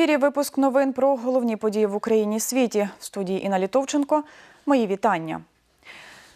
ефірі випуск новин про головні події в Україні і світі. В студії Інна Літовченко. Мої вітання.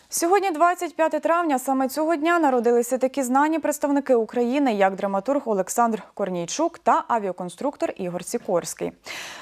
Сьогодні, 25 травня, саме цього дня народилися такі знані представники України, як драматург Олександр Корнійчук та авіаконструктор Ігор Сікорський.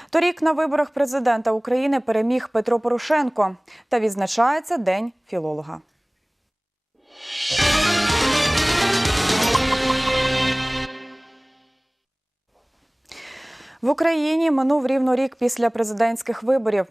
Торік на виборах президента України переміг Петро Порошенко та відзначається День філолога. В Україні минув рівно рік після президентських виборів.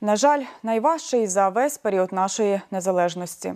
На жаль, найважчий за весь період нашої незалежності.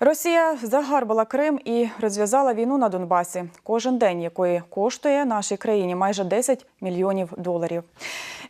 Росія загарбала Крим і розв'язала війну на Донбасі, кожен день якої коштує нашій країні майже 10 мільйонів доларів.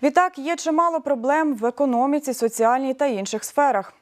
Відтак є чимало проблем в економіці, соціальній та інших сферах.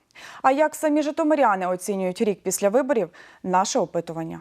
А як самі житомиряни оцінюють рік після виборів? Наше опитування.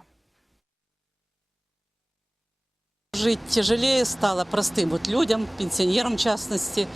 Жить тяжелее стало простым вот людям, пенсионерам в частности.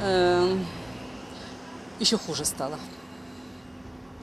Эм, Еще хуже стало.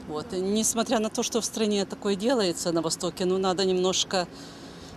Вот. И несмотря на то, что в стране такое делается на Востоке, ну надо немножко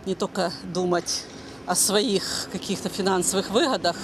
не только думать о своих каких-то финансовых выгодах,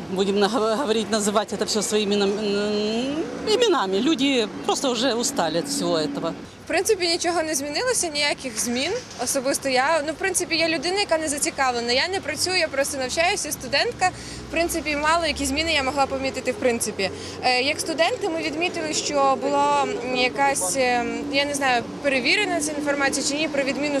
будем наг- говорить, называть это все своими нам- м, именами. Люди просто уже устали от всего этого. В принципі, нічого не змінилося, ніяких змін. Особисто я ну, в принципі, я людина, яка не зацікавлена. Я не працюю, я просто навчаюся. Студентка. В принципі, мало які зміни я могла помітити. В принципі, Е, як студенти, ми відмітили, що була м, якась е, я не знаю, перевірена ця інформація чи ні про відміну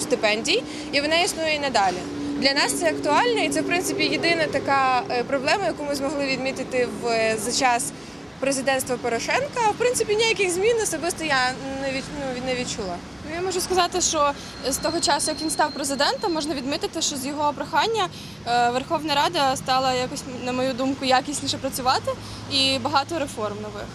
стипендій, і вона існує і надалі. Для нас це актуально, і це в принципі єдина така е, проблема, яку ми змогли відмітити в за час президентства Порошенка. В принципі, ніяких змін особисто я не від, ну, не відчула. Ну, Я можу сказати, що з того часу, як він став президентом, можна відмітити, що з його прохання е, Верховна Рада стала якось, на мою думку, якісніше працювати і багато реформ нових.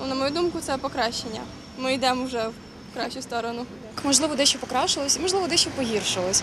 Ну, на мою думку, це покращення. Ми йдемо вже в кращу сторону. Можливо, дещо покращилось, можливо, дещо погіршилось.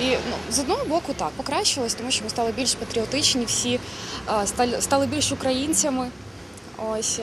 І ну, з одного боку, так, покращилось, тому що ми стали більш патріотичні, всі а, стали, стали більш українцями, ось,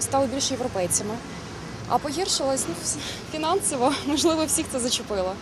стали більш європейцями. А погіршилось ну, фінансово, можливо, всіх це зачепило.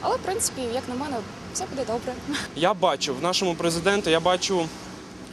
Але, в принципі, як на мене, все буде добре. Я бачу в нашому президенті, я бачу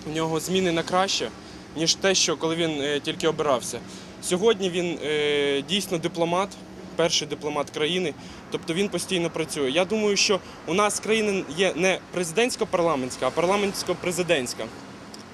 в нього зміни на краще, ніж те, що коли він е, тільки обирався. Сьогодні він е, дійсно дипломат, перший дипломат країни, тобто він постійно працює. Я думаю, що у нас країна є не президентсько-парламентська, а парламентсько-президентська.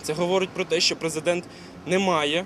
Це говорить про те, що президент не має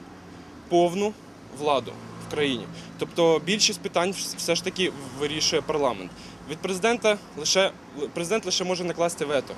повну владу в країні. Тобто більшість питань все ж таки вирішує парламент. Від президента лише президент лише може накласти вето.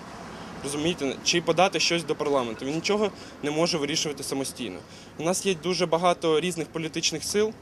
Розумієте, чи подати щось до парламенту. Він нічого не може вирішувати самостійно. У нас є дуже багато різних політичних сил,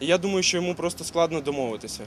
і я думаю, що йому просто складно домовитися.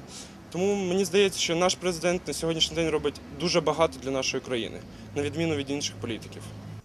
Тому мені здається, що наш президент на сьогоднішній день робить дуже багато для нашої країни, на відміну від інших політиків.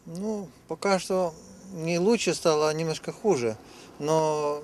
Ну, пока что не лучше стало, а немножко хуже. Но,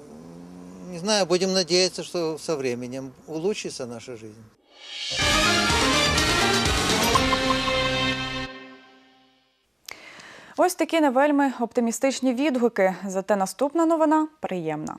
не знаю, будем надеяться, что со временем улучшится наша жизнь. Ось такі не вельми оптимістичні відгуки. Зате наступна новина приємна.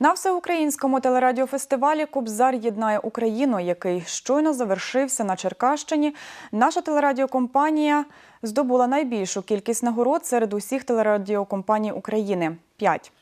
На всеукраїнському телерадіофестивалі Кубзар єднає Україну, який щойно завершився на Черкащині. Наша телерадіокомпанія здобула найбільшу кількість нагород серед усіх телерадіокомпаній України п'ять.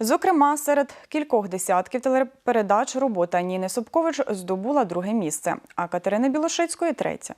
Зокрема, серед кількох десятків телепередач робота Ніни Собкович здобула друге місце, а Катерини Білошицької третє.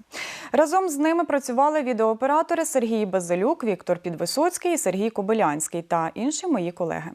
Разом з ними працювали відеооператори Сергій Базилюк, Віктор Підвисоцький, і Сергій Кобилянський та інші мої колеги.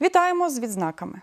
Вітаємо з відзнаками.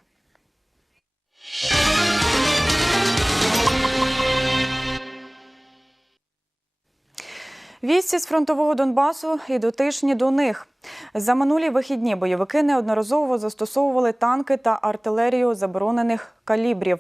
Вісті з фронтового Донбасу і дотичні до них. За минулі вихідні бойовики неодноразово застосовували танки та артилерію заборонених калібрів.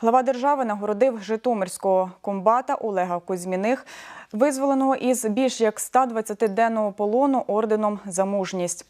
Глава держави нагородив Житомирського комбата Олега Кузьміних, визволеного із більш як 120-денного полону орденом за мужність.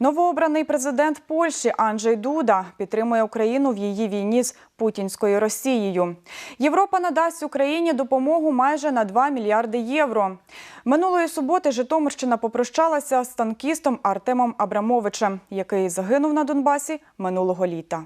Новообраний президент Польщі Анджей Дуда підтримує Україну в її війні з путінською Росією. Європа надасть Україні допомогу майже на 2 мільярди євро. Минулої суботи Житомирщина попрощалася з танкістом Артемом Абрамовичем, який загинув на Донбасі минулого літа.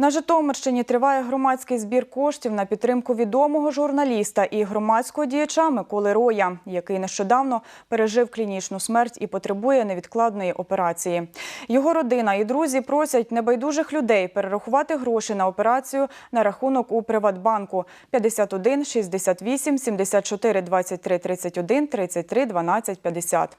На Житомирщині триває громадський збір коштів на підтримку відомого журналіста і громадського діяча Миколи Роя, який нещодавно пережив клінічну смерть і потребує невідкладної операції. Його родина і друзі просять небайдужих людей перерахувати гроші на операцію на рахунок у Приватбанку 51 68 74 23 31 33 12 50.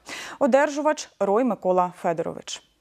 Одержувач Рой Микола Федорович.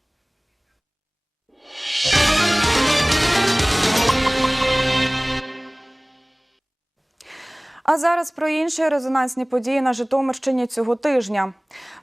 А зараз про інші резонансні події на Житомирщині цього тижня.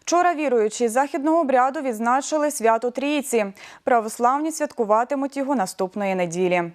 Вчора віруючі західного обряду відзначили свято Трійці. Православні святкуватимуть його наступної неділі.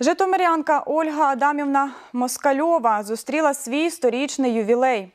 Житомирянка Ольга Адамівна Москальова зустріла свій сторічний ювілей.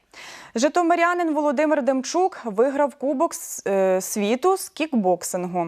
Житомирянин Володимир Демчук виграв Кубок е, світу з кікбоксингу.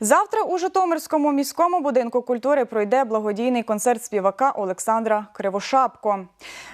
Завтра у Житомирському міському будинку культури пройде благодійний концерт співака Олександра Кривошапко.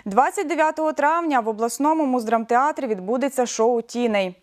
29 травня в обласному муздрамтеатрі відбудеться шоу Тіней.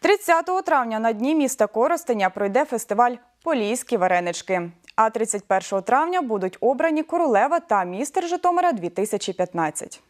30 травня на дні міста Коростеня пройде фестиваль Поліські варенички. А 31 травня будуть обрані королева та містер Житомира 2015.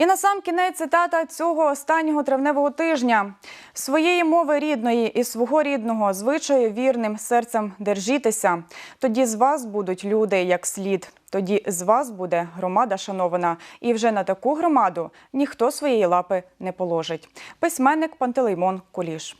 І на сам кінець цитата цього останнього травневого тижня. Своєї мови рідної і свого рідного звичаю вірним серцем держітеся. Тоді з вас будуть люди як слід. Тоді з вас буде громада шанована. І вже на таку громаду ніхто своєї лапи не положить. Письменник Пантелеймон Куліш.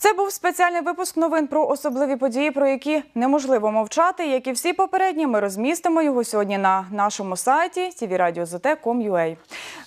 Це був спеціальний випуск новин про особливі події, про які неможливо мовчати. Як і всі попередні, ми розмістимо його сьогодні на нашому сайті tvradio.zt.com.ua.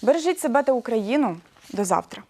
Бережіть себе та Україну. До завтра.